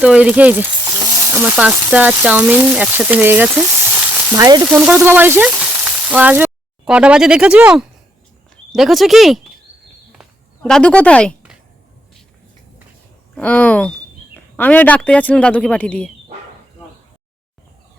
তো এদিকে এই যে, আমার পাঁচটা চাউমিন একসাথে হয়ে গেছে। ভাই, একটু ফোন করো তো বাবা এসে। ও আসবে। কটা বাজে দেখেছ? দেখেছ কি? দাদু কোথায়? ও, আমিও ডাকতে যাচ্ছিলাম দাদুকে পাঠিয়ে দিয়ে।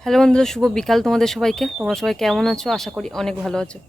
হ্যালো বন্ধুরা, শুভ বিকাল তোমাদের সবাইকে। তোমরা সবাই কেমন আছো? আশা করি অনেক ভালো আছো।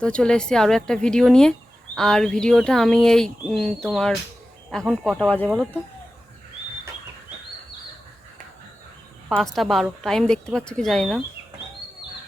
তো চলে এসেছি আরও একটা ভিডিও নিয়ে। আর ভিডিওটা আমি এই তোমার এখন কটা বাজে বলো তো? পাঁচটা বারো। টাইম দেখতে পাচ্ছি কি জানি না।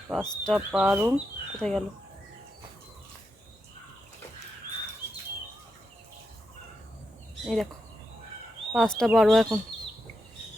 পাঁচটা বারো কোথায় গেল? এই দেখো পাঁচটা বারো এখন।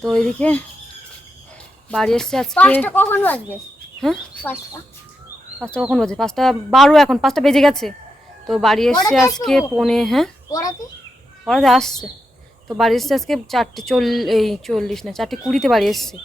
তো এদিকে বাড়ি এসছে আজকে। পাঁচটা কখন বাজবে? হ্যাঁ? পাঁচটা। পাঁচটা কখন বাজে? পাঁচটা বারো এখন পাঁচটা বেজে গেছে। তো বাড়ি এসছে আজকে? পৌনে হ্যাঁ? পড়াতে? পড়াতে আসছে। তো বাড়ি এসছে আজকে চারটে চল এই চল্লিশ না চারটে কুড়িতে বাড়ি এসছে।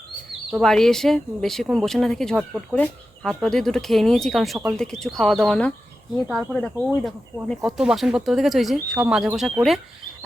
তো বাড়ি এসে বেশিক্ষণ বসে না থেকে ঝটপট করে হাত পা দিয়ে দুটো খেয়ে নিয়েছি, কারণ সকাল থেকে কিছু খাওয়া দাওয়া না। নিয়ে তারপরে দেখো, ওই দেখো ওখানে কত বাসনপত্র দেখেছ, ওই যে সব মাজা কষা করে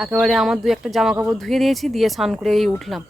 একেবারে আমার দু একটা জামা কাপড় ধুয়ে দিয়েছি, দিয়ে স্নান করে এই উঠলাম।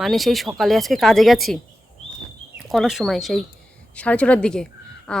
মানে সেই সকালে আজকে কাজে গেছি, করার সময় সেই সাড়ে ছটার দিকে।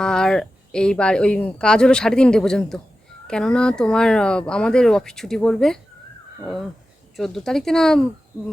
আর এইবার ওই কাজ হলো সাড়ে তিনটে পর্যন্ত। কেননা তোমার আমাদের অফিস ছুটি পড়বে চোদ্দ তারিখে না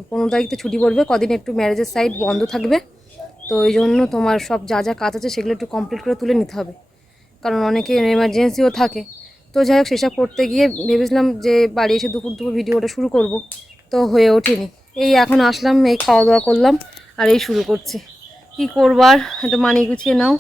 পনেরো তারিখে ছুটি পড়বে, কদিন একটু ম্যারেজের সাইড বন্ধ থাকবে। তো ওই জন্য তোমার সব যা যা কাজ আছে সেগুলো একটু কমপ্লিট করে তুলে নিতে হবে। কারণ অনেকে এমার্জেন্সিও থাকে। তো যাই হোক, সেসব করতে গিয়ে ভেবেছিলাম যে বাড়ি এসে দুপুর দুপুর ভিডিওটা শুরু করব। তো হয়ে ওঠেনি। এই এখন আসলাম, এই খাওয়া দাওয়া করলাম আর এই শুরু করছি। কি করবার একটু মানিয়ে গুছিয়ে নাও।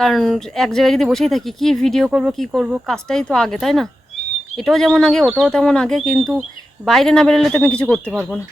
কারণ এক জায়গায় যদি বসেই থাকি, কি ভিডিও করব, কি করব? কাজটাই তো আগে, তাই না? এটাও যেমন আগে, ওটাও তেমন আগে, কিন্তু বাইরে না বেরোলে তো আমি কিছু করতে পারব না।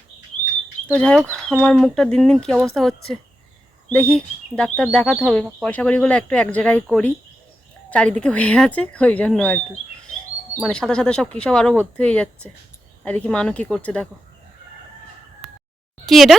তো যাই হোক, আমার মুখটা দিন দিন কী অবস্থা হচ্ছে। দেখি, ডাক্তার দেখাতে হবে। পয়সা কড়িগুলো একটু এক জায়গায় করি, চারিদিকে হয়ে আছে, ওই জন্য আর কি। মানে সাথে সাথে সব কী সব আরও ভর্তি হয়ে যাচ্ছে। আর দেখি মানু কী করছে, দেখো। কি এটা?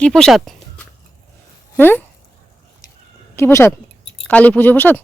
কি প্রসাদ? হ্যাঁ? কি প্রসাদ? কালী পুজো প্রসাদ?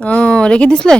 ও, রেখে দিসলে?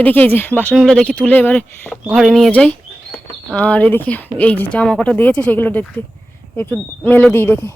এদিকে এই যে বাসনগুলো দেখি তুলে এবারে ঘরে নিয়ে যাই। আর এদিকে এই যে জামা কটা দিয়েছি সেগুলো দেখতে একটু মেলে দিই দেখে।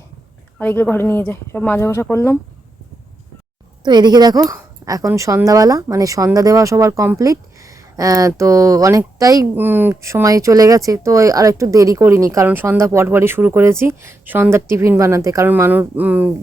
আর এগুলো ঘরে নিয়ে যাই, সব মাজা ঘষা করলাম। তো এদিকে দেখো, এখন সন্ধ্যাবেলা মানে সন্ধ্যা দেওয়া সবার কমপ্লিট তো অনেকটাই সময় চলে গেছে। তো আর একটু দেরি করিনি, কারণ সন্ধ্যা পরপরই শুরু করেছি সন্ধ্যার টিফিন বানাতে। কারণ মানুষ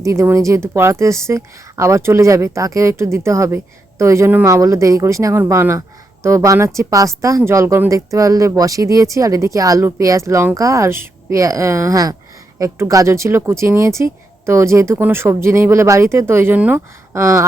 দিদিমণি যেহেতু পড়াতে এসছে, আবার চলে যাবে, তাকেও একটু দিতে হবে। তো ওই জন্য মা বলল, দেরি করিস না, এখন বানা। তো বানাচ্ছি পাস্তা, জল গরম দেখতে পারলে বসিয়ে দিয়েছি, আর এদিকে আলু, পেঁয়াজ, লঙ্কা, আর হ্যাঁ একটু গাজর ছিল কুচিয়ে নিয়েছি। তো যেহেতু কোনো সবজি নেই বলে বাড়িতে, তো ওই জন্য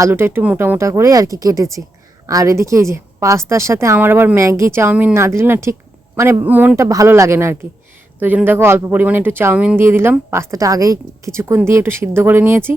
আলুটা একটু মোটা মোটা করে আর কি কেটেছি। আর এদিকে এই যে পাস্তার সাথে আমার আবার ম্যাগি, চাউমিন না দিলে না ঠিক মানে মনটা ভালো লাগে না আর কি। তো ওই জন্য দেখো অল্প পরিমাণে একটু চাউমিন দিয়ে দিলাম। পাস্তাটা আগেই কিছুক্ষণ দিয়ে একটু সিদ্ধ করে নিয়েছি।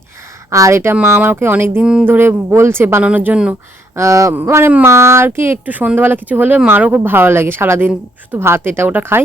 আর এটা মা আমাকে অনেক দিন ধরে বলছে বানানোর জন্য। মানে মা আর কি একটু সন্ধ্যাবেলা কিছু হলে মারও খুব ভালো লাগে। সারাদিন শুধু ভাত, এটা ওটা খাই।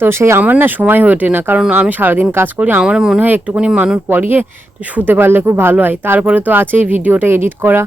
তো সেই আমার না সময় হয়ে ওঠে না, কারণ আমি সারাদিন কাজ করি। আমারও মনে হয় একটুখানি মানুষ পড়িয়ে একটু শুতে পারলে খুব ভালো হয়। তারপরে তো আছেই ভিডিওটা এডিট করা।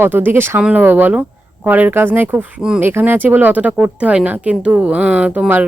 কত দিকে সামলাবো বলো? ঘরের কাজ নাই, খুব এখানে আছি বলে অতটা করতে হয় না। কিন্তু তোমার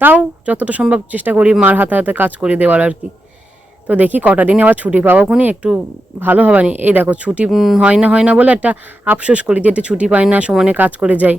তাও যতটা সম্ভব চেষ্টা করি মার হাতে হাতে কাজ করে দেওয়ার আর কি। তো দেখি কটা দিনে আবার ছুটি পাবো খুনি, একটু ভালো হবে হবানি এই দেখো, ছুটি হয় না হয় না বলে একটা আফসোস করি যে একটু ছুটি পাই না, সমানে কাজ করে যাই।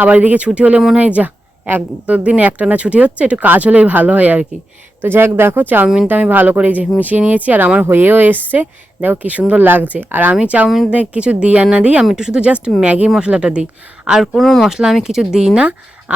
আবার এদিকে ছুটি হলে মনে হয়, যা এক দিনে একটা না ছুটি হচ্ছে, একটু কাজ হলেই ভালো হয় আর কি। তো যাই হোক, দেখো চাউমিনটা আমি ভালো করে যে মিশিয়ে নিয়েছি আর আমার হয়েও এসছে। দেখো কি সুন্দর লাগছে। আর আমি চাউমিনতে কিছু দিই আর না দিই, আমি একটু শুধু জাস্ট ম্যাগি মশলাটা দিই। আর কোনো মশলা আমি কিছু দিই না।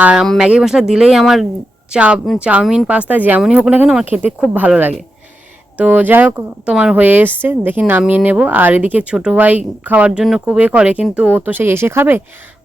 আর ম্যাগি মশলা দিলেই আমার চা চাউমিন, পাস্তা যেমনই হোক না কেন, আমার খেতে খুব ভালো লাগে। তো যাই হোক, তোমার হয়ে এসছে, দেখি নামিয়ে নেব। আর এদিকে ছোট ভাই খাওয়ার জন্য খুব এ করে, কিন্তু ও তো সেই এসে খাবে।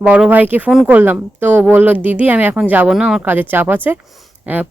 বড় ভাইকে ফোন করলাম, তো বলল, দিদি, আমি এখন যাব না, আমার কাজের চাপ আছে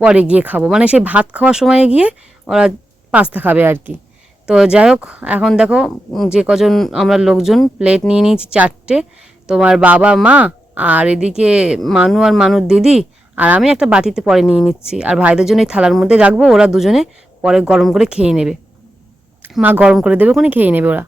পরে গিয়ে খাব। মানে সেই ভাত খাওয়ার সময় গিয়ে ওরা পাস্তা খাবে আর কি। তো যাই হোক, এখন দেখো, যে কজন আমরা লোকজন প্লেট নিয়ে নিয়েছি চারটে, তোমার বাবা, মা, আর এদিকে মানু আর মানুর দিদি, আর আমি একটা বাটিতে পরে নিয়ে নিচ্ছি। আর ভাইদের জন্য এই থালার মধ্যে রাখব, ওরা দুজনে পরে গরম করে খেয়ে নেবে। মা গরম করে দেবে কোনি খেয়ে নেবে ওরা।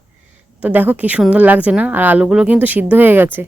তো দেখো কি সুন্দর লাগছে না? আর আলুগুলো কিন্তু সিদ্ধ হয়ে গেছে।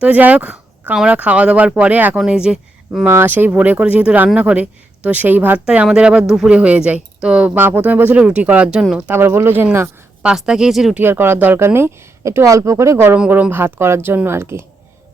তো যাই হোক আমরা খাওয়া দাওয়ার পরে এখন এই যে মা সেই ভোরে করে যেহেতু রান্না করে, তো সেই ভাতটাই আমাদের আবার দুপুরে হয়ে যায়। তো মা প্রথমে বলছিলো রুটি করার জন্য। তারপর বলল যে, না, পাস্তা খেয়েছি, রুটি আর করার দরকার নেই। একটু অল্প করে গরম গরম ভাত করার জন্য আর কি।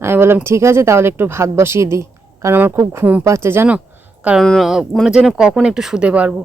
আমি বললাম, ঠিক আছে, তাহলে একটু ভাত বসিয়ে দিই। কারণ আমার খুব ঘুম পাচ্ছে, জানো? কারণ, মনে হচ্ছে কখন একটু শুতে পারব।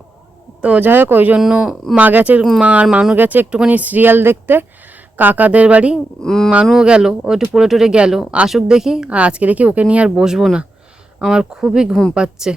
তো যাই হোক ওই জন্য মা গেছে, মা আর মানু গেছে একটুখানি সিরিয়াল দেখতে। কাকাদের বাড়ি, মানুও গেল ও একটু পড়ে টরে গেল। আসুক দেখি, আর আজকে দেখি ওকে নিয়ে আর বসবো না। আমার খুবই ঘুম পাচ্ছে,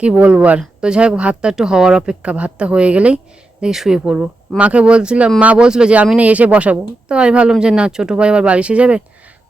কি বলব আর। তো যাই হোক ভাতটা একটু হওয়ার অপেক্ষা, ভাতটা হয়ে গেলেই দেখি শুয়ে পড়ব। মাকে বলছিলাম মা বলছিল যে, আমি না এসে বসাবো। তো আমি ভাবলাম যে, না, ছোটো ভাই আবার বাড়ি এসে যাবে,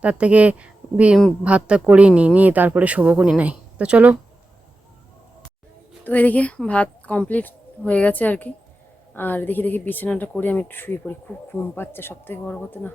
তার থেকে ভাতটা করেই নিই, নিয়ে তারপরে শোবো নাই। তো চলো। তো এদিকে ভাত কমপ্লিট হয়ে গেছে আর কি। আর দেখি দেখি বিছানাটা করে আমি একটু শুয়ে পড়ি। খুব ঘুম পাচ্ছে সব থেকে বড় কথা না,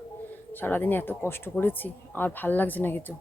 সারাদিন এত কষ্ট করেছি, আর ভালো লাগছে না কিছু।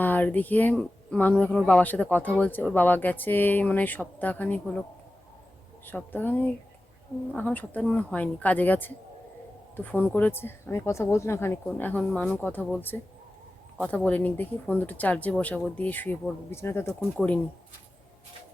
আর দেখে, মানু এখন ওর বাবার সাথে কথা বলছে। ওর বাবা গেছে মানে সপ্তাহখানিক হলো। সপ্তাহখানি এখন সপ্তাহ মনে হয় হয়নি, কাজে গেছে। তো ফোন করেছে, আমি কথা বলছি বলছিলাম খানিকক্ষণ। এখন মানু কথা বলছে, কথা বলে নিক। দেখি, ফোন দুটো চার্জে বসাবো, দিয়ে শুয়ে পড়ব। বিছানা ততক্ষণ করিনি।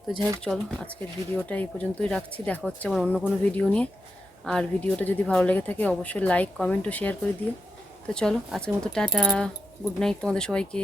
তো যাই হোক, চলো, আজকের ভিডিওটা এই পর্যন্তই রাখছি। দেখা হচ্ছে আমার অন্য কোনো ভিডিও নিয়ে। আর ভিডিওটা যদি ভালো লেগে থাকে, অবশ্যই লাইক কমেন্ট ও শেয়ার করে দিও। তো চলো, আজকের মতো টাটা। গুড নাইট তোমাদের সবাইকে।